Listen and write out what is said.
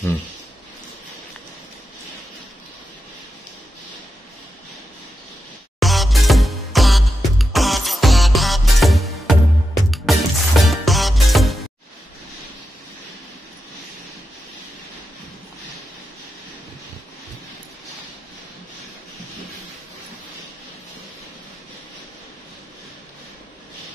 Hmm.